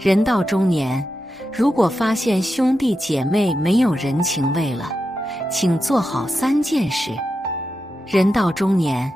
人到中年，如果发现兄弟姐妹没有人情味了，请做好三件事。人到中年，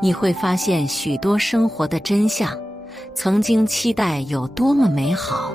你会发现许多生活的真相，曾经期待有多么美好，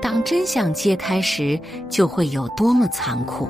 当真相揭开时，就会有多么残酷。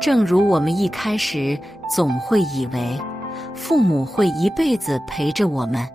正如我们一开始总会以为，父母会一辈子陪着我们，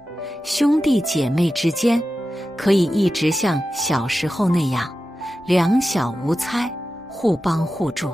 兄弟姐妹之间可以一直像小时候那样两小无猜，互帮互助。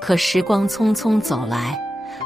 可时光匆匆走来，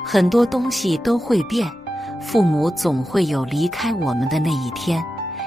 很多东西都会变，父母总会有离开我们的那一天，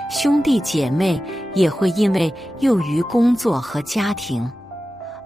兄弟姐妹也会因为囿于工作和家庭。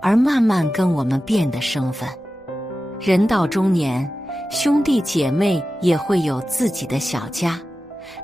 而慢慢跟我们变得生分。人到中年，兄弟姐妹也会有自己的小家，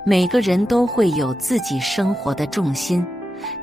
每个人都会有自己生活的重心。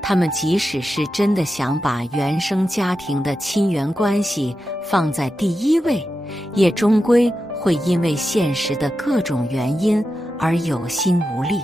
他们即使是真的想把原生家庭的亲缘关系放在第一位，也终归会因为现实的各种原因而有心无力。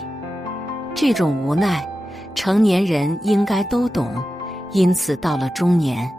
这种无奈，成年人应该都懂。因此，到了中年。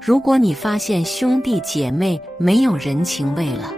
如果你发现兄弟姐妹没有人情味了，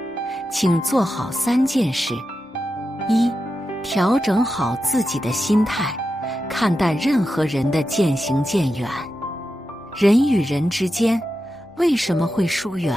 请做好三件事：一、调整好自己的心态，看待任何人的渐行渐远。人与人之间为什么会疏远？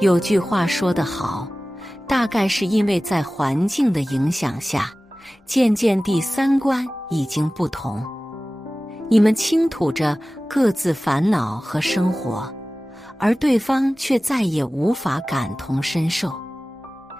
有句话说得好，大概是因为在环境的影响下，渐渐地三观已经不同。你们倾吐着各自烦恼和生活，而对方却再也无法感同身受。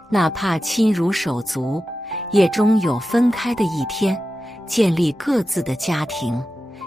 哪怕亲如手足，也终有分开的一天。建立各自的家庭，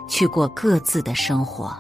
去过各自的生活。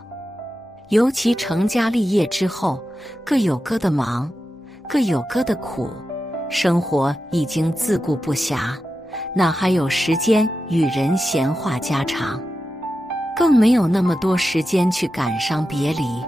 尤其成家立业之后，各有各的忙，各有各的苦，生活已经自顾不暇，哪还有时间与人闲话家常？更没有那么多时间去感伤别离，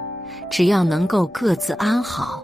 只要能够各自安好，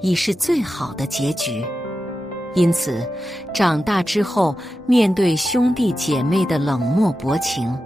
已是最好的结局。因此，长大之后面对兄弟姐妹的冷漠薄情，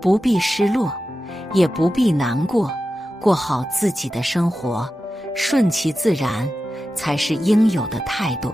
不必失落，也不必难过，过好自己的生活，顺其自然，才是应有的态度。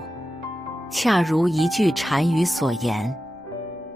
恰如一句禅语所言：“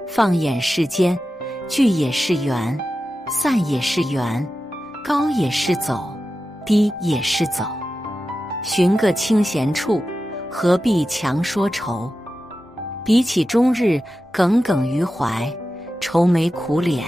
放眼世间，聚也是缘。”散也是缘，高也是走，低也是走。寻个清闲处，何必强说愁？比起终日耿耿于怀、愁眉苦脸，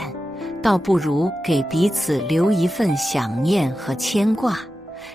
倒不如给彼此留一份想念和牵挂，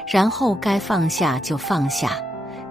然后该放下就放下，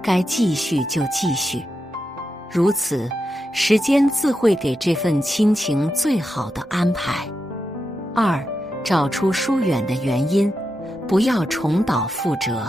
该继续就继续。如此，时间自会给这份亲情最好的安排。二，找出疏远的原因，不要重蹈覆辙。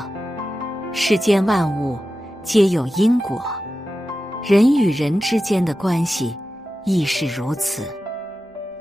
世间万物皆有因果，人与人之间的关系亦是如此。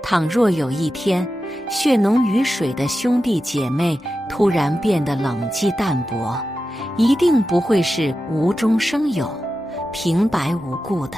倘若有一天，血浓于水的兄弟姐妹突然变得冷寂淡薄，一定不会是无中生有、平白无故的。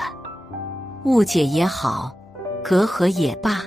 误解也好，隔阂也罢。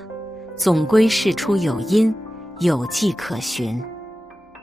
总归事出有因，有迹可循。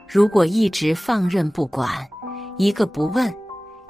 如果一直放任不管，一个不问，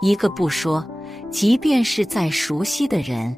一个不说，即便是再熟悉的人，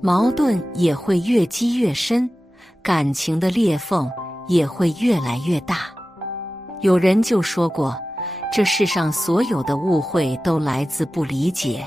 矛盾也会越积越深，感情的裂缝也会越来越大。有人就说过，这世上所有的误会都来自不理解，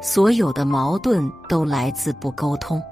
所有的矛盾都来自不沟通。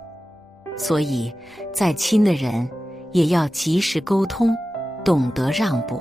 所以，再亲的人，也要及时沟通，懂得让步，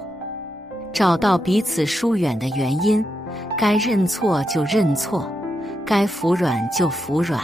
找到彼此疏远的原因，该认错就认错，该服软就服软。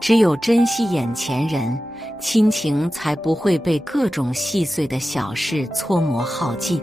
只有珍惜眼前人，亲情才不会被各种细碎的小事搓磨耗尽。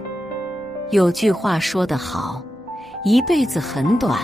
有句话说得好：“一辈子很短，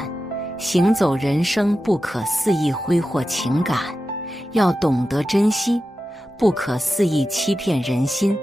行走人生不可肆意挥霍情感。”要懂得珍惜，不可肆意欺骗人心，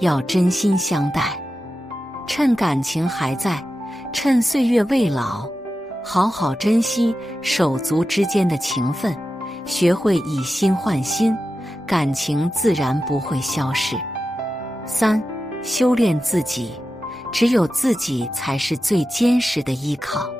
要真心相待。趁感情还在，趁岁月未老，好好珍惜手足之间的情分，学会以心换心，感情自然不会消逝。三、修炼自己，只有自己才是最坚实的依靠。《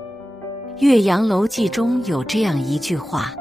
岳阳楼记》中有这样一句话：“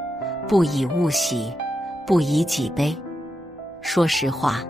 不以物喜，不以己悲。”说实话，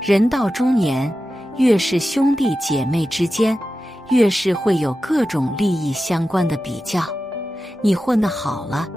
人到中年，越是兄弟姐妹之间，越是会有各种利益相关的比较。你混得好了，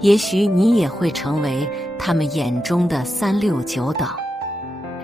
也许你也会成为他们眼中的三六九等。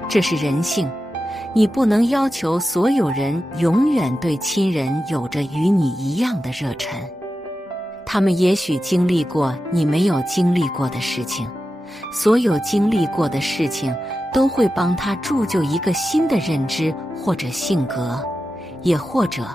这是人性，你不能要求所有人永远对亲人有着与你一样的热忱。他们也许经历过你没有经历过的事情。所有经历过的事情，都会帮他铸就一个新的认知或者性格，也或者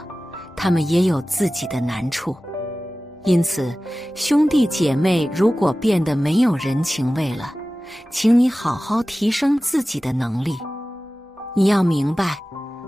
他们也有自己的难处。因此，兄弟姐妹如果变得没有人情味了，请你好好提升自己的能力。你要明白，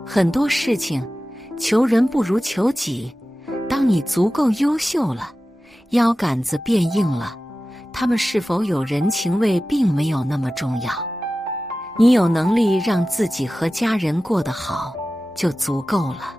很多事情求人不如求己。当你足够优秀了，腰杆子变硬了。他们是否有人情味，并没有那么重要。你有能力让自己和家人过得好，就足够了。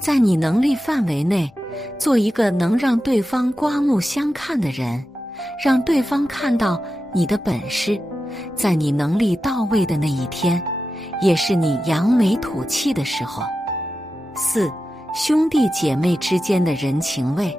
在你能力范围内，做一个能让对方刮目相看的人，让对方看到你的本事。在你能力到位的那一天，也是你扬眉吐气的时候。四兄弟姐妹之间的人情味。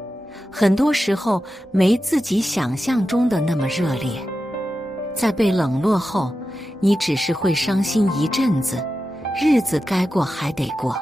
很多时候没自己想象中的那么热烈，在被冷落后，你只是会伤心一阵子，日子该过还得过。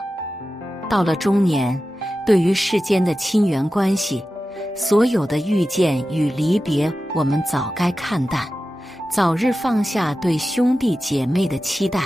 到了中年，对于世间的亲缘关系，所有的遇见与离别，我们早该看淡，早日放下对兄弟姐妹的期待，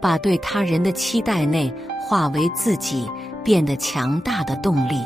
把对他人的期待内化为自己变得强大的动力。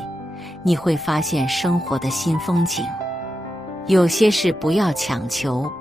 你会发现生活的新风景。有些事不要强求，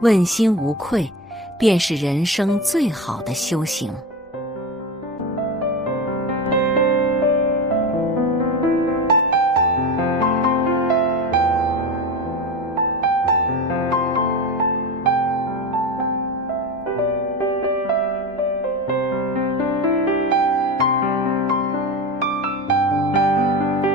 问心无愧，便是人生最好的修行。